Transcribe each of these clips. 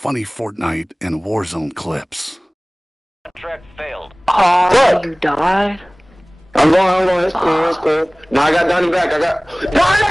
funny Fortnite and Warzone clips. Contract failed. Oh, you died? I'm going, I'm going. It's cool, it's ah. cool. No, I got Donnie back. I got Donnie!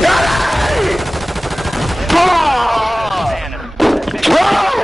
Donnie!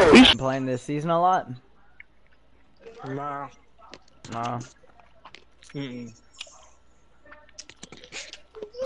Bro! Been playing this season a lot? Nah. No. Mm-mm. It's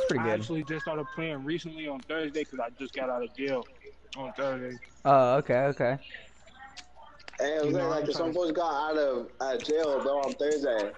pretty I actually just started playing recently on Thursday because I just got out of jail on Thursday. Oh, okay, okay. Hey, it was You know, like some trying- boys got out of out of jail though on Thursday.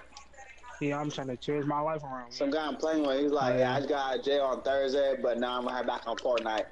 Yeah, I'm trying to change my life around. Some guy I'm playing with, he's like, oh, yeah, I just got out of jail on Thursday, but now I'm gonna have back on Fortnite.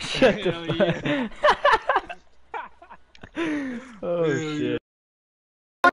Shut the Hell fuck. oh Hell shit.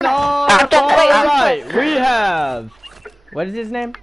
Alright, we have what is his name?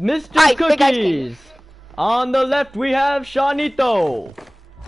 Mr. Ice, big ice king. Cookies. On the left we have Shanito.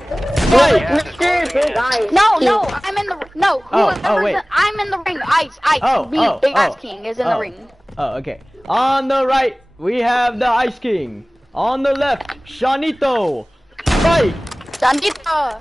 Right. Mr. Big Ice. No, no, I'm in the no. Oh, oh, wait. in- I'm in the ring. Ice, Ice. Oh, B, oh, Big Ice oh, King is in the oh. ring. Oh, okay. On the right, we have the Ice King. On the left, Shanito. Fight! Sandita.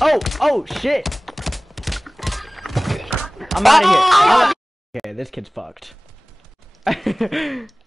Oh, oh, shit. I'm out of here. I'm Okay, this kid's fucked.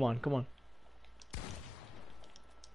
come on, come on.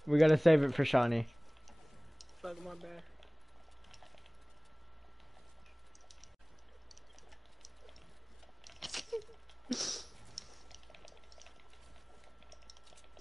We gotta save it for Shawnee. Fuck my bad.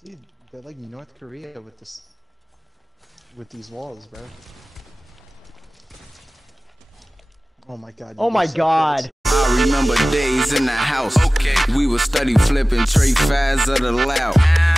Dude, they're like North Korea with this, with these walls, bro. Oh my god. Oh my so god. I remember days in the house. Okay. We would study flipping tray fads of the loud.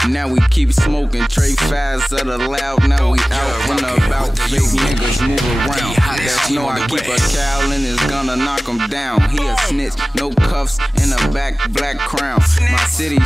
Now we keep smoking tray fads of the loud. Now we out and about. Fake niggas move around. That's no, I keep a cowl and it's gonna knock him down. He a snitch, no cuffs and a back black crown. My city